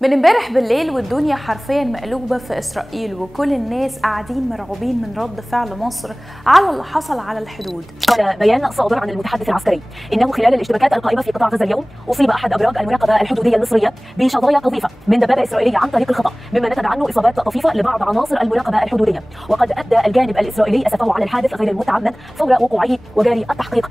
من امبارح بالليل والدنيا حرفيا مقلوبة في إسرائيل وكل الناس قاعدين مرعوبين من رد فعل مصر على اللي حصل على الحدود. قال بيان صادر عن المتحدث العسكري إنه خلال الاشتباكات القائمة في قطاع غزة اليوم أصيب أحد أبراج المراقبة الحدودية المصرية بشظايا قذيفة من دبابة إسرائيلية عن طريق الخطأ مما نتج عنه إصابات طفيفة لبعض عناصر المراقبة الحدودية وقد ابدى الجانب الإسرائيلي أسفه على الحادث غير المتعمد فور وقوعه وجاري التحقيق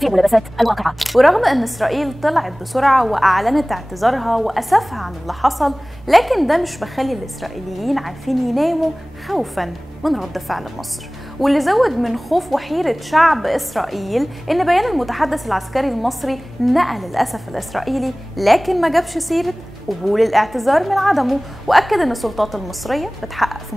في ملابسات الواقعة. ورغم أن إسرائيل طلعت بسرعة وأعلنت اعتذارها وأسفها عن اللي حصل لكن ده مش مخلي الإسرائيليين عارفين يناموا خوفا من رد فعل مصر. واللي زود من خوف وحيرة شعب إسرائيل إن بيان المتحدث العسكري المصري نقل الأسف الإسرائيلي لكن ما جابش سيرة قبول الاعتذار من عدمه وأكد إن السلطات المصرية بتحقق في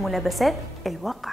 ملابسات الواقع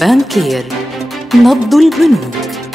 بانكير نبض البنوك.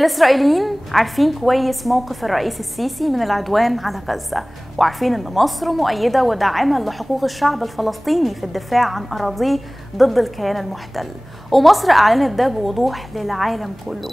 الإسرائيليين عارفين كويس موقف الرئيس السيسي من العدوان على غزة وعارفين أن مصر مؤيدة وداعمة لحقوق الشعب الفلسطيني في الدفاع عن أراضيه ضد الكيان المحتل. ومصر أعلنت ده بوضوح للعالم كله.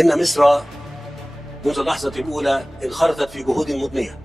إن مصر منذ اللحظة الأولى انخرطت في جهود مضنية.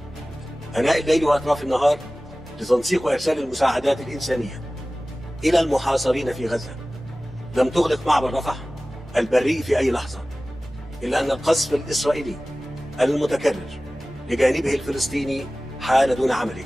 أناء الليل وأطراف النهار لتنسيق وإرسال المساعدات الإنسانية إلى المحاصرين في غزة. لم تغلق معبر رفح البري في أي لحظة. إلا أن القصف الإسرائيلي المتكرر لجانبه الفلسطيني حال دون عمله.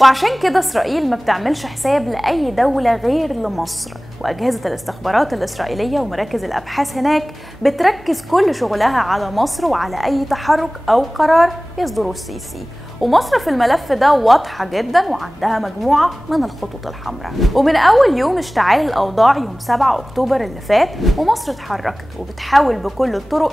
وعشان كده إسرائيل ما بتعملش حساب لأي دولة غير لمصر. وأجهزة الاستخبارات الإسرائيلية ومراكز الأبحاث هناك بتركز كل شغلها على مصر وعلى أي تحرك أو قرار يصدره السيسي. ومصر في الملف ده واضحة جدا وعندها مجموعة من الخطوط الحمراء. ومن أول يوم اشتعال الأوضاع يوم 7 أكتوبر اللي فات ومصر اتحركت وبتحاول بكل الطرق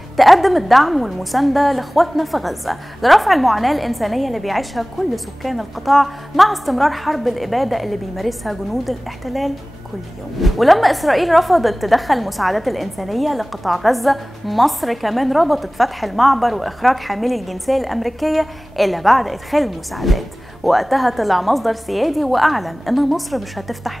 تقدم الدعم والمساندة لإخواتنا في غزة. لرفع المعاناة الإنسانية اللي بيعيشها كل سكان القطاع مع استمرار حرب الإبادة اللي بيمارسها جنود الاحتلال. كل يوم. ولما إسرائيل رفضت تدخل المساعدات الإنسانية لقطاع غزة مصر كمان ربطت فتح المعبر وإخراج حاملي الجنسية الأمريكية إلا بعد إدخال المساعدات. وقتها طلع مصدر سيادي وأعلن إن مصر مش هتفتح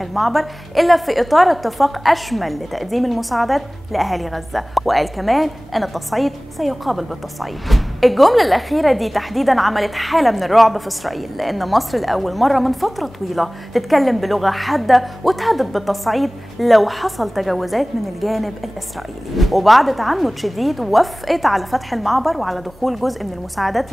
المعبر إلا في إطار اتفاق أشمل لتقديم المساعدات لأهالي غزة. وقال كمان إن التصعيد سيقابل بالتصعيد. الجملة الأخيرة دي تحديدا عملت حالة من الرعب في إسرائيل لأن مصر لأول مرة من فترة طويلة تتكلم بلغة حادة وتهدد بالتصعيد لو حصل تجاوزات من الجانب الإسرائيلي. وبعد تعنت شديد وافقت على فتح المعبر وعلى دخول جزء من المساعدات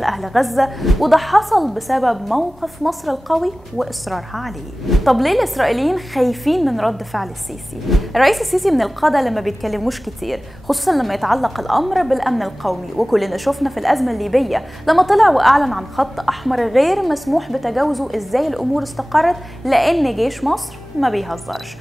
لأهل غزة وده حصل بسبب موقف مصر القوي وإصرارها عليه. طب ليه الإسرائيليين خايفين من رد فعل السيسي؟ الرئيس السيسي من القادة لما بيتكلموش كتير خصوصا لما يتعلق الأمر بالأمن القومي وكلنا شفنا في الأزمة الليبية لما طلع وأعلن عن خط أحمر غير مسموح بتجاوزه إزاي الأمور استقرت لأن جيش مصر ما بيهزرش.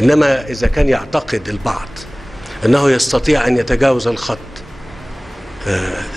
إنما إذا كان يعتقد البعض أنه يستطيع أن يتجاوز الخط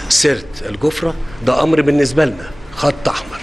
سرت الجفرة ده أمر بالنسبة لنا خط أحمر.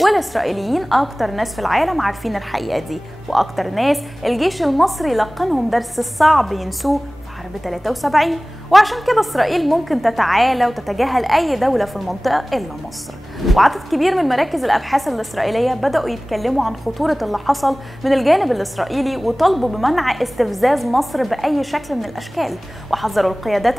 والإسرائيليين أكتر ناس في العالم عارفين الحقيقة دي وأكتر ناس الجيش المصري لقنهم درس الصعب ينسوه في حرب 73 وعشان كده إسرائيل ممكن تتعالى وتتجاهل أي دولة في المنطقة إلا مصر. وعدد كبير من مراكز الأبحاث الإسرائيلية بدأوا يتكلموا عن خطورة اللي حصل من الجانب الإسرائيلي وطالبوا بمنع استفزاز مصر بأي شكل من الأشكال. وحذروا القيادات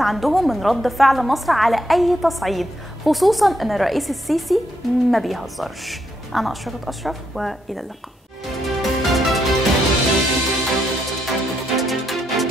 عندهم من رد فعل مصر على أي تصعيد خصوصا إن الرئيس السيسي ما بيهزرش. أنا اشرفت أشرف وإلى اللقاء.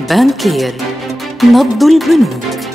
بانكير نبض البنوك.